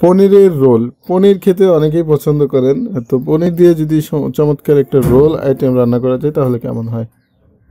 পনিরের রোল। পনির খেতে অনেকেই পছন্দ করেন। তো পনির দিয়ে যদি চমৎকার একটা রোল আইটেম রান্না করা যায়, তাহলে কেমন হয়?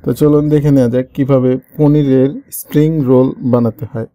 তো চলুন দেখে নেওয়া যাক কীভাবে পনিরের স্প্রিং রোল বানাতে হয়।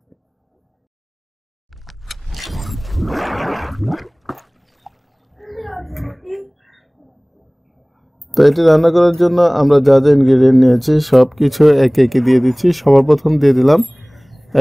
তো এটি রান্না করার জন্য আমরা যা যা ইনগ্রেডিয়েন্ট নিয়েছি সব কিছু একে একে দিয়ে দিচ্ছি। সবার প্রথম দিয়ে দিলাম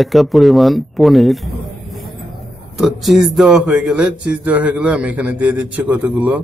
এক কাপ পরিমাণ পনির। তো চিজ দেওয়া হয়ে গেলে চিজ দেওয়া হয়ে গেলে আমি এখানে দিয়ে দিচ্ছি কতগুলো?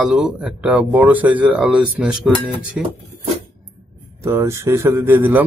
আলু, একটা বড় সাইজের আলু স্ম্যাশ করে নিয়েছি। তো সেই সাথে দিয়ে দিলাম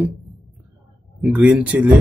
গ্রিন চিলি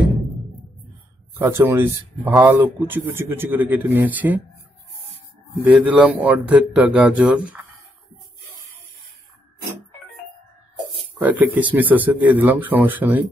কাঁচামরিচ ভালো কুচি কুচি কুচি করে কেটে নিয়েছি। দিয়ে দিলাম অর্ধেকটা গাজর। কয়েকটা কিশমিশ আছে, দিয়ে দিলাম, সমস্যা নেই।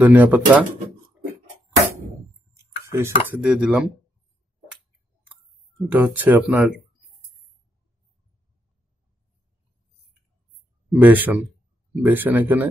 ধনিয়া পাতা। সেই সাথে দিয়ে দিলাম। এটা হচ্ছে আপনার বেসন। বেসন এখানে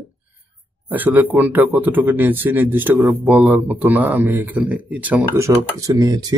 আসলে কোনটা কতটুকু নিয়েছি নির্দিষ্ট করে বলার মতো না। আমি এখানে ইচ্ছা মতো সব কিছু নিয়েছি।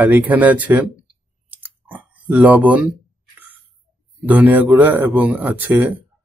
আর এখানে আছে লবণ, ধনিয়া গুঁড়া এবং আছে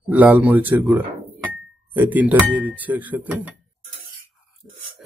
লাল মরিচের গুঁড়া। এই তিনটা দিয়ে দিচ্ছি একসাথে।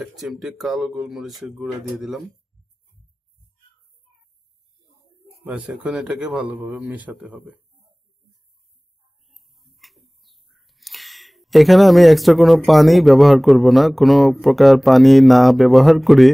এক চিমটি কালো গোলমরিচের গুঁড়া দিয়ে দিলাম। ব্যাস, এখন এটাকে ভালোভাবে মেশাতে হবে। এখানে আমি এক্সট্রা কোনো পানি ব্যবহার করব না। কোনো প্রকার পানি না ব্যবহার করে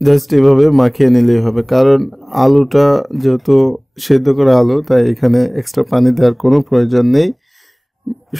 জাস্ট এভাবে মাখিয়ে নিলেই হবে। কারণ আলুটা যেহেতু সেদ্ধ করা আলু, তাই এখানে এক্সট্রা পানি দেওয়ার কোনো প্রয়োজন নেই।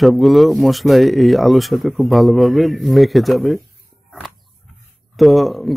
সবগুলো মশলাই এই আলুর সাথে খুব ভালোভাবে মেখে যাবে। তো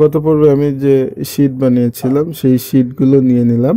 গত পর্বে আমি যে শীট বানিয়েছিলাম, সেই শীটগুলো নিয়ে নিলাম।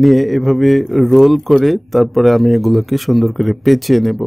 নিয়ে এভাবে রোল করে তারপরে আমি এগুলোকে সুন্দর করে পেঁচিয়ে নেব।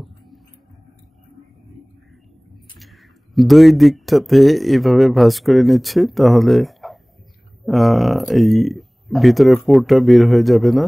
দুই দিকটাতে এভাবে ভাজ করে নিচ্ছি, তাহলে এই ভিতরের পোরটা বের হয়ে যাবে না।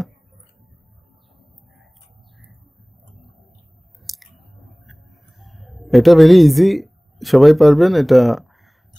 এটা ভেরি ইজি সবাই পারবেন, এটা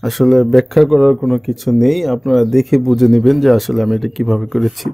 আসলে ব্যাখ্যা করার কোনো কিছু নেই, আপনারা দেখে বুঝে নেবেন যে আসলে আমি এটা কীভাবে করেছি।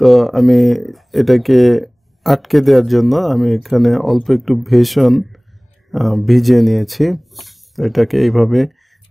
তো আমি এটাকে আটকে দেওয়ার জন্য আমি এখানে অল্প একটু ভেষণ ভিজিয়ে নিয়েছি। এটাকে এইভাবে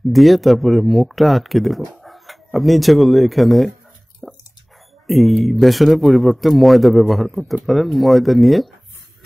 দিয়ে তারপরে মুখটা আটকে দেব। আপনি ইচ্ছে করলে এখানে এই বেসনের পরিবর্তে ময়দা ব্যবহার করতে পারেন। ময়দা নিয়ে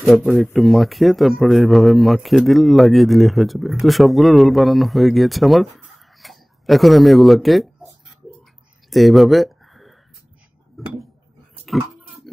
তারপরে একটু মাখিয়ে, তারপরে এইভাবে মাখিয়ে দিলে, লাগিয়ে দিলে হয়ে যাবে। তো সবগুলো রোল বানানো হয়ে গিয়েছে আমার। এখন আমি এগুলোকে এইভাবে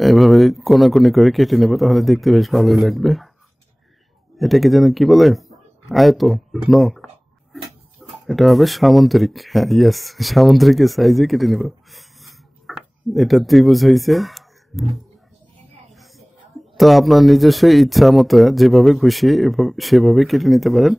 এইভাবে কোনাকুনি করে কেটে নেব, তাহলে দেখতে বেশ ভালোই লাগবে। এটাকে যেন কি বলে? আয়ত, ন। এটা হবে সামন্তরিক। হ্যাঁ ইয়েস সামন্তরিকের সাইজে কেটে নেব। এটা ত্রিভুজ হয়েছে তো আপনার নিজস্ব ইচ্ছা মতো যেভাবে খুশি সেভাবে কেটে নিতে পারেন।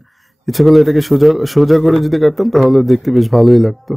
ইচ্ছা করলে এটাকে সোজা সোজা করে যদি কাটতাম তাহলে দেখতে বেশ ভালোই লাগতো।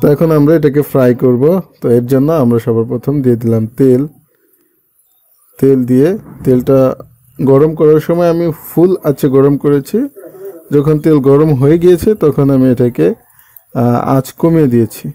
তো এখন আমরা এটাকে ফ্রাই করব। তো এর জন্য আমরা সবার প্রথম দিয়ে দিলাম তেল। তেল দিয়ে তেলটা গরম করার সময় আমি ফুল আছে গরম করেছি। যখন তেল গরম হয়ে গিয়েছে তখন আমি এটাকে আঁচ কমিয়ে দিয়েছি।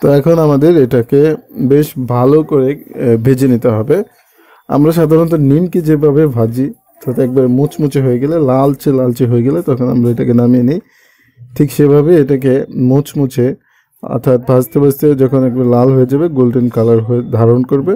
তো এখন আমাদের এটাকে বেশ ভালো করে ভেজে নিতে হবে। আমরা সাধারণত নিমকি যেভাবে ভাজি, তাতে একবার মুচমুচে হয়ে গেলে, লালচে লালচে হয়ে গেলে তখন আমরা এটাকে নামিয়ে নিই। ঠিক সেভাবে এটাকে মুচমুচে, অর্থাৎ ভাজতে ভাজতে যখন একবার লাল হয়ে যাবে গোল্ডেন কালার হয়ে ধারণ করবে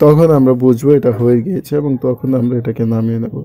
তখন আমরা বুঝব এটা হয়ে গিয়েছে এবং তখন আমরা এটাকে নামিয়ে নেব।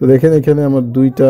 তো দেখেন এখানে আমার দুইটা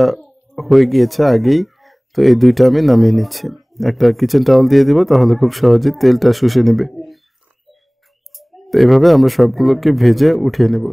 হয়ে গিয়েছে আগেই, তো এই দুইটা আমি নামিয়ে নিচ্ছি। একটা কিচেন টাওয়াল দিয়ে দিব, তাহলে খুব সহজে তেলটা শুষে নেবে। তো এভাবে আমরা সবগুলোকে ভেজে উঠিয়ে নেব।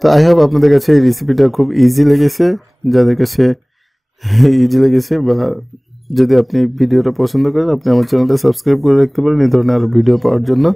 তো আই হোপ আপনাদের কাছে এই রেসিপিটা খুব ইজি লেগেছে। যাদের কাছে ইজি লেগেছে বা যদি আপনি ভিডিওটা পছন্দ করেন, আপনি আমার চ্যানেলটা সাবস্ক্রাইব করে রাখতে পারেন। এই ধরনের আরও ভিডিও পাওয়ার জন্য।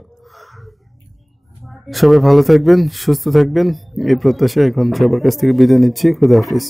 সবাই ভালো থাকবেন, সুস্থ থাকবেন। এই প্রত্যাশা এখন সবার কাছ থেকে বিদায় নিচ্ছি। খুদা হাফিজ।